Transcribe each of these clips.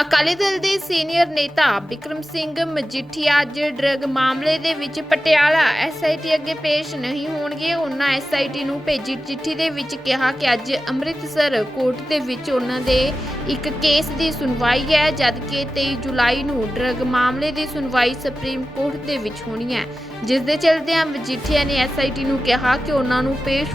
ਅਕਾਲੀ ਦਲ ਦੇ ਸੀਨੀਅਰ ਨੇਤਾ ਵਿਕਰਮ ਸਿੰਘ ਮਜੀਠੀਆ ਅੱਜ ਡਰਗ ਮਾਮਲੇ ਦੇ ਵਿੱਚ ਪਟਿਆਲਾ ਐਸਆਈਟੀ ਅੱਗੇ ਪੇਸ਼ ਨਹੀਂ ਹੋਣਗੇ। ਉਹਨਾਂ ਐਸਆਈਟੀ ਨੂੰ ਭੇਜੀ ਚਿੱਠੀ ਦੇ ਵਿੱਚ ਕਿਹਾ ਕਿ ਅੱਜ ਅੰਮ੍ਰਿਤਸਰ ਕੋਰਟ ਦੇ ਵਿੱਚ ਉਹਨਾਂ ਦੇ ਇੱਕ ਕੇਸ ਦੀ ਸੁਣਵਾਈ ਹੈ, ਜਦਕਿ 23 ਜੁਲਾਈ ਨੂੰ ਡਰਗ ਮਾਮਲੇ ਦੀ ਸੁਣਵਾਈ ਸੁਪਰੀਮ ਕੋਰਟ ਦੇ ਵਿੱਚ ਹੋਣੀ ਹੈ। ਜਿਸ ਦੇ ਚਲਦਿਆਂ ਮਜੀਠੀਆ ਨੇ ਐਸਆਈਟੀ ਨੂੰ ਕਿਹਾ ਕਿ ਉਹਨਾਂ ਨੂੰ ਪੇਸ਼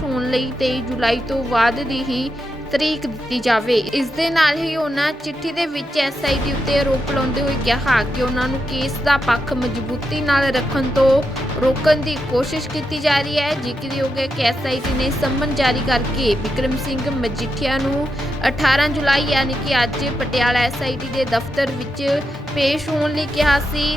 ਹੋਣ ਲਈ 23 ਜੁਲਾਈ ਤੋਂ ਬਾਅਦ ਦੀ ਹੀ ਤਰੀਕ ਦਿੱਤੀ ਜਾਵੇ। ਇਸ ਦੇ ਨਾਲ ਹੀ ਉਹਨਾਂ ਚਿੱਠੀ ਦੇ ਵਿੱਚ ਐਸਆਈਟੀ ਉੱਤੇ ਆਰੋਪ ਲਾਉਂਦੇ ਹੋਏ ਕਿਹਾ ਕਿ ਉਹਨਾਂ ਨੂੰ ਕੇਸ ਦਾ ਪੱਖ ਮਜ਼ਬੂਤੀ ਨਾਲ ਰੱਖਣ ਤੋਂ ਰੋਕਣ ਦੀ ਕੋਸ਼ਿਸ਼ ਕੀਤੀ ਜਾ ਰਹੀ ਹੈ। ਜ਼ਿਕਰਯੋਗ ਹੈ ਕਿ ਐਸਆਈਟੀ ਨੇ ਸੰਮਨ ਜਾਰੀ ਕਰਕੇ ਵਿਕਰਮ ਸਿੰਘ ਮਜੀਠੀਆ ਨੂੰ 18 ਜੁਲਾਈ ਯਾਨੀ ਕਿ ਅੱਜ ਪਟਿਆਲਾ ਐਸਆਈਟੀ ਦੇ ਦਫ਼ਤਰ ਵਿੱਚ ਪੇਸ਼ ਹੋਣ ਲਈ ਕਿਹਾ ਸੀ।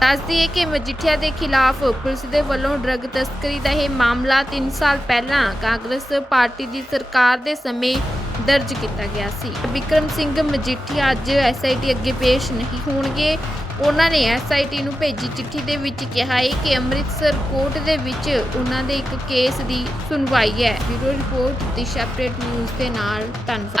ਦੱਸਦੀ ਹੈ ਕਿ ਮਜੀਠੀਆ ਦੇ ਖਿਲਾਫ ਪੁਲਿਸ ਦੇ ਵੱਲੋਂ ਡਰੱਗ ਤਸਕਰੀ ਦਾ ਇਹ ਮਾਮਲਾ 3 ਸਾਲ ਪਹਿਲਾਂ ਕਾਂਗਰਸ ਪਾਰਟੀ ਦੀ ਸਰਕਾਰ ਦੇ ਸਮੇਂ ਦਰਜ ਕੀਤਾ ਗਿਆ ਸੀ। ਵਿਕਰਮ ਸਿੰਘ ਮਜੀਠੀਆ ਅੱਜ ਐਸਆਈਟੀ ਅੱਗੇ ਪੇਸ਼ ਨਹੀਂ ਹੋਣਗੇ। ਉਹਨਾਂ ਨੇ ਐਸਆਈਟੀ ਨੂੰ ਭੇਜੀ ਚਿੱਠੀ ਦੇ ਵਿੱਚ ਕਿਹਾ ਹੈ ਕਿ ਅੰਮ੍ਰਿਤਸਰ ਕੋਰਟ ਦੇ ਵਿੱਚ ਉਹਨਾਂ ਦੇ ਇੱਕ ਕੇਸ ਦੀ ਸੁਣਵਾਈ ਹੈ। Bureau report, Disha update news ਦੇ ਨਾਲ ਧੰਨਵਾਦ।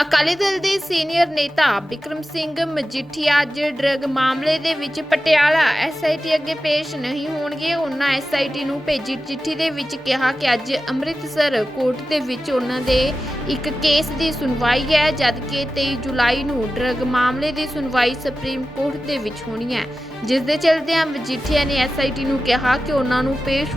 ਅਕਾਲੀ ਦਲ ਦੇ ਸੀਨੀਅਰ ਨੇਤਾ ਵਿਕਰਮ ਸਿੰਘ ਮਜੀਠੀਆ ਅੱਜ ਡਰਗ ਮਾਮਲੇ ਦੇ ਵਿੱਚ ਪਟਿਆਲਾ ਐਸਆਈਟੀ ਅੱਗੇ ਪੇਸ਼ ਨਹੀਂ ਹੋਣਗੇ। ਉਹਨਾਂ ਐਸਆਈਟੀ ਨੂੰ ਭੇਜੀ ਚਿੱਠੀ ਦੇ ਵਿੱਚ ਕਿਹਾ ਕਿ ਅੱਜ ਅੰਮ੍ਰਿਤਸਰ ਕੋਰਟ ਦੇ ਵਿੱਚ ਉਹਨਾਂ ਦੇ ਇੱਕ ਕੇਸ ਦੀ ਸੁਣਵਾਈ ਹੈ, ਜਦਕਿ 23 ਜੁਲਾਈ ਨੂੰ ਡਰਗ ਮਾਮਲੇ ਦੀ ਸੁਣਵਾਈ ਸੁਪਰੀਮ ਕੋਰਟ ਦੇ ਵਿੱਚ ਹੋਣੀ ਹੈ। ਜਿਸ ਦੇ ਚਲਦਿਆਂ ਮਜੀਠੀਆ ਨੇ ਐਸਆਈਟੀ ਨੂੰ ਕਿਹਾ ਕਿ ਉਹਨਾਂ ਨੂੰ ਪੇਸ਼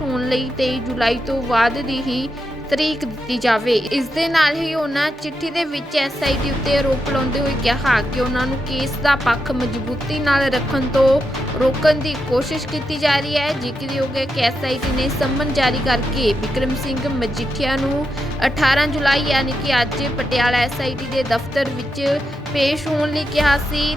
ਹੋਣ ਲਈ 23 ਜੁਲਾਈ ਤੋਂ ਬਾਅਦ ਦੀ ਹੀ ਤਰੀਕ ਦਿੱਤੀ ਜਾਵੇ। ਇਸ ਦੇ ਨਾਲ ਹੀ ਉਹਨਾਂ ਚਿੱਠੀ ਦੇ ਵਿੱਚ ਐਸਆਈਟੀ ਉੱਤੇ ਆਰੋਪ ਲਾਉਂਦੇ ਹੋਏ ਕਿਹਾ ਕਿ ਉਹਨਾਂ ਨੂੰ ਕੇਸ ਦਾ ਪੱਖ ਮਜ਼ਬੂਤੀ ਨਾਲ ਰੱਖਣ ਤੋਂ ਰੋਕਣ ਦੀ ਕੋਸ਼ਿਸ਼ ਕੀਤੀ ਜਾ ਰਹੀ ਹੈ। ਜ਼ਿਕਰਯੋਗ ਹੈ ਕਿ ਐਸਆਈਟੀ ਨੇ ਸੰਮਨ ਜਾਰੀ ਕਰਕੇ ਵਿਕਰਮ ਸਿੰਘ ਮਜੀਠੀਆ ਨੂੰ 18 ਜੁਲਾਈ ਯਾਨੀ ਕਿ ਅੱਜ ਪਟਿਆਲਾ ਐਸਆਈਟੀ ਦੇ ਦਫ਼ਤਰ ਵਿੱਚ ਪੇਸ਼ ਹੋਣ ਲਈ ਕਿਹਾ ਸੀ।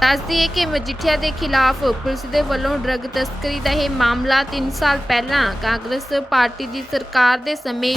ਦੱਸਦੀ ਹੈ ਕਿ ਮਜੀਠੀਆ ਦੇ ਖਿਲਾਫ ਪੁਲਿਸ ਦੇ ਵੱਲੋਂ ਡਰੱਗ ਤਸਕਰੀ ਦਾ ਇਹ ਮਾਮਲਾ 3 ਸਾਲ ਪਹਿਲਾਂ ਕਾਂਗਰਸ ਪਾਰਟੀ ਦੀ ਸਰਕਾਰ ਦੇ ਸਮੇਂ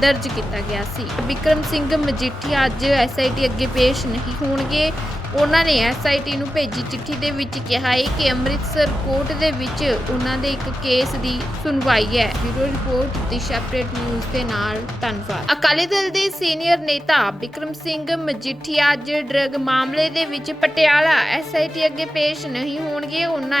ਦਰਜ ਕੀਤਾ ਗਿਆ ਸੀ। ਵਿਕਰਮ ਸਿੰਘ ਮਜੀਠੀਆ ਅੱਜ ਐਸਆਈਟੀ ਅੱਗੇ ਪੇਸ਼ ਨਹੀਂ ਹੋਣਗੇ। ਉਹਨਾਂ ਨੇ ਐਸਆਈਟੀ ਨੂੰ ਭੇਜੀ ਚਿੱਠੀ ਦੇ ਵਿੱਚ ਕਿਹਾ ਹੈ ਕਿ ਅੰਮ੍ਰਿਤਸਰ ਕੋਰਟ ਦੇ ਵਿੱਚ ਉਹਨਾਂ ਦੇ ਇੱਕ ਕੇਸ ਦੀ ਸੁਣਵਾਈ ਹੈ। Bureau report, Disha update news ਦੇ ਨਾਲ ਧੰਨਵਾਦ। ਅਕਾਲੀ ਦਲ ਦੇ ਸੀਨੀਅਰ ਨੇਤਾ ਵਿਕਰਮ ਸਿੰਘ ਮਜੀਠੀਆ ਅੱਜ ਡਰਗ ਮਾਮਲੇ ਦੇ ਵਿੱਚ ਪਟਿਆਲਾ ਐਸਆਈਟੀ ਅੱਗੇ ਪੇਸ਼ ਨਹੀਂ ਹੋਣਗੇ। ਉਹਨਾਂ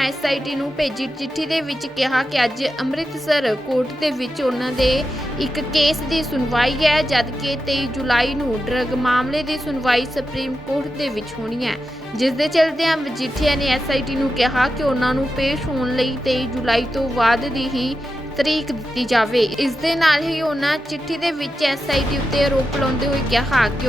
ਐਸਆਈਟੀ ਨੂੰ ਭੇਜੀ ਚਿੱਠੀ ਦੇ ਵਿੱਚ ਕਿਹਾ ਕਿ ਅੱਜ ਅੰਮ੍ਰਿਤਸਰ ਕੋਰਟ ਦੇ ਵਿੱਚ ਉਹਨਾਂ ਦੇ ਇੱਕ ਕੇਸ ਦੀ ਸੁਣਵਾਈ ਹੈ, ਜਦਕਿ 23 ਜੁਲਾਈ ਨੂੰ ਡਰਗ ਮਾਮਲੇ ਦੀ ਸੁਣਵਾਈ ਸੁਪਰੀਮ ਕੋਰਟ ਦੇ ਵਿੱਚ ਹੋਣੀ ਹੈ। ਜਿਸ ਦੇ ਚਲਦਿਆਂ ਮਜੀਠੀਆ ਨੇ ਐਸਆਈਟੀ ਨੂੰ ਕਿਹਾ ਕਿ ਉਹਨਾਂ ਨੂੰ ਪੇਸ਼ ਹੋਣ ਲਈ 23 ਜੁਲਾਈ ਤੋਂ ਬਾਅਦ ਦੀ ਹੀ ਤਰੀਕ ਦਿੱਤੀ ਜਾਵੇ। ਇਸ ਦੇ ਨਾਲ ਹੀ ਉਹਨਾਂ ਚਿੱਠੀ ਦੇ ਵਿੱਚ ਐਸਆਈਟੀ ਉੱਤੇ ਆਰੋਪ ਲਾਉਂਦੇ ਹੋਏ ਕਿਹਾ ਕਿ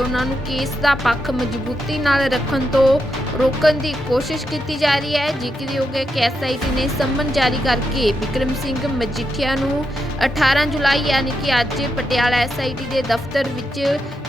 ਉਹਨਾਂ ਨੂੰ ਕੇਸ ਦਾ ਪੱਖ ਮਜ਼ਬੂਤੀ ਨਾਲ ਰੱਖਣ ਤੋਂ ਰੋਕਣ ਦੀ ਕੋਸ਼ਿਸ਼ ਕੀਤੀ ਜਾ ਰਹੀ ਹੈ। ਜ਼ਿਕਰਯੋਗ ਹੈ ਕਿ ਐਸਆਈਟੀ ਨੇ ਸੰਮਨ ਜਾਰੀ ਕਰਕੇ ਵਿਕਰਮ ਸਿੰਘ ਮਜੀਠੀਆ ਨੂੰ 18 ਜੁਲਾਈ ਯਾਨੀ ਕਿ ਅੱਜ ਪਟਿਆਲਾ ਐਸਆਈਟੀ ਦੇ ਦਫ਼ਤਰ ਵਿੱਚ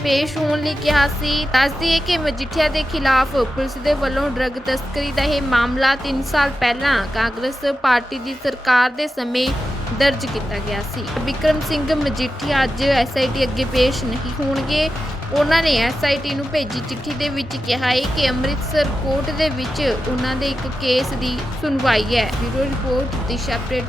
ਪੇਸ਼ ਹੋਣ ਲਈ ਕਿਹਾ ਸੀ। ਦੱਸਦੀ ਹੈ ਕਿ ਮਜੀਠੀਆ ਦੇ ਖਿਲਾਫ ਪੁਲਿਸ ਦੇ ਵੱਲੋਂ ਡਰੱਗ ਤਸਕਰੀ ਦਾ ਇਹ ਮਾਮਲਾ 3 ਸਾਲ ਪਹਿਲਾਂ ਕਾਂਗਰਸ ਪਾਰਟੀ ਦੀ ਸਰਕਾਰ ਦੇ ਸਮੇਂ ਦਰਜ ਕੀਤਾ ਗਿਆ ਸੀ। ਵਿਕਰਮ ਸਿੰਘ ਮਜੀਠੀਆ ਅੱਜ ਐਸਆਈਟੀ ਅੱਗੇ ਪੇਸ਼ ਨਹੀਂ ਹੋਣਗੇ। ਉਹਨਾਂ ਨੇ ਐਸਆਈਟੀ ਨੂੰ ਭੇਜੀ ਚਿੱਠੀ ਦੇ ਵਿੱਚ ਕਿਹਾ ਹੈ ਕਿ ਅੰਮ੍ਰਿਤਸਰ ਕੋਰਟ ਦੇ ਵਿੱਚ ਉਹਨਾਂ ਦੇ ਇੱਕ ਕੇਸ ਦੀ ਸੁਣਵਾਈ ਹੈ। Bureau report, Disha update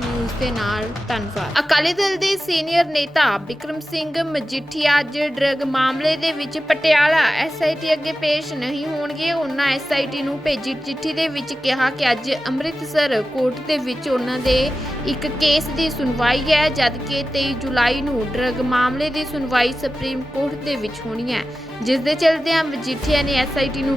news ਦੇ ਨਾਲ ਧੰਨਵਾਦ। ਅਕਾਲੀ ਦਲ ਦੇ ਸੀਨੀਅਰ ਨੇਤਾ ਵਿਕਰਮ ਸਿੰਘ ਮਜੀਠੀਆ ਅੱਜ ਡਰਗ ਮਾਮਲੇ ਦੇ ਵਿੱਚ ਪਟਿਆਲਾ। ਐਸਆਈਟੀ ਅੱਗੇ ਪੇਸ਼ ਨਹੀਂ ਹੋਣਗੇ। ਉਹਨਾਂ ਐਸਆਈਟੀ ਨੂੰ ਭੇਜੀ ਚਿੱਠੀ ਦੇ ਵਿੱਚ ਕਿਹਾ ਕਿ ਅੱਜ ਅੰਮ੍ਰਿਤਸਰ ਕੋਰਟ ਦੇ ਵਿੱਚ ਉਹਨਾਂ ਦੇ ਇੱਕ ਕੇਸ ਦੀ ਸੁਣਵਾਈ ਹੈ, ਜਦਕਿ 23 ਜੁਲਾਈ ਨੂੰ ਡਰਗ ਮਾਮਲੇ ਦੀ ਸੁਣਵਾਈ ਸੁਪਰੀਮ ਕੋਰਟ ਦੇ ਵਿੱਚ ਹੋਣੀ ਹੈ। ਜਿਸ ਦੇ ਚਲਦਿਆਂ ਮਜੀਠੀਆ ਨੇ ਐਸਆਈਟੀ ਨੂੰ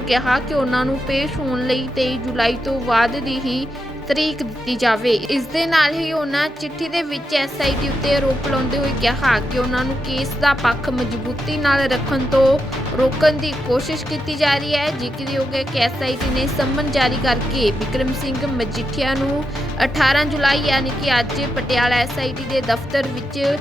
ਕਿਹਾ ਕਿ ਉਹਨਾਂ ਨੂੰ ਪੇਸ਼ ਹੋਣ ਲਈ 23 ਜੁਲਾਈ ਤੋਂ ਬਾਅਦ ਦੀ ਹੀ ਤਰੀਕ ਦਿੱਤੀ ਜਾਵੇ। ਇਸ ਦੇ ਨਾਲ ਹੀ ਉਹਨਾਂ ਚਿੱਠੀ ਦੇ ਵਿੱਚ ਐਸਆਈਟੀ ਉੱਤੇ ਆਰੋਪ ਲਾਉਂਦੇ ਹੋਏ ਕਿਹਾ ਕਿ ਉਹਨਾਂ ਨੂੰ ਕੇਸ ਦਾ ਪੱਖ ਮਜ਼ਬੂਤੀ ਨਾਲ ਰੱਖਣ ਤੋਂ ਰੋਕਣ ਦੀ ਕੋਸ਼ਿਸ਼ ਕੀਤੀ ਜਾ ਰਹੀ ਹੈ। ਜ਼ਿਕਰਯੋਗ ਹੈ ਕਿ ਐਸਆਈਟੀ ਨੇ ਸੰਮਨ ਜਾਰੀ ਕਰਕੇ ਵਿਕਰਮ ਸਿੰਘ ਮਜੀਠੀਆ ਨੂੰ 18 ਜੁਲਾਈ ਯਾਨੀ ਕਿ ਅੱਜ ਪਟਿਆਲਾ ਐਸਆਈਟੀ ਦੇ ਦਫ਼ਤਰ ਵਿੱਚ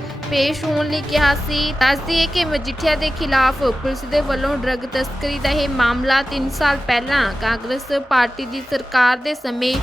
ਪੇਸ਼ ਹੋਣ ਲਈ ਕਿਹਾ ਸੀ। ਦੱਸਦੀ ਹੈ ਕਿ ਮਜੀਠੀਆ ਦੇ ਖਿਲਾਫ ਪੁਲਿਸ ਦੇ ਵੱਲੋਂ ਡਰੱਗ ਤਸਕਰੀ ਦਾ ਇਹ ਮਾਮਲਾ 3 ਸਾਲ ਪਹਿਲਾਂ ਕਾਂਗਰਸ ਪਾਰਟੀ ਦੀ ਸਰਕਾਰ ਦੇ ਸਮੇਂ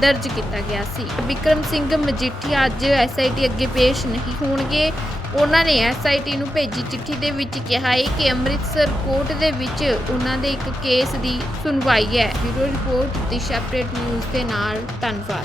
ਦਰਜ ਕੀਤਾ ਗਿਆ ਸੀ। ਵਿਕਰਮ ਸਿੰਘ ਮਜੀਠੀਆ ਅੱਜ ਐਸਆਈਟੀ ਅੱਗੇ ਪੇਸ਼ ਨਹੀਂ ਹੋਣਗੇ। ਉਹਨਾਂ ਨੇ ਐਸਆਈਟੀ ਨੂੰ ਭੇਜੀ ਚਿੱਠੀ ਦੇ ਵਿੱਚ ਕਿਹਾ ਹੈ ਕਿ ਅੰਮ੍ਰਿਤਸਰ ਕੋਰਟ ਦੇ ਵਿੱਚ ਉਹਨਾਂ ਦੇ ਇੱਕ ਕੇਸ ਦੀ ਸੁਣਵਾਈ ਹੈ। Bureau report, Disha update news ਦੇ ਨਾਲ, ਧੰਨਵਾਦ।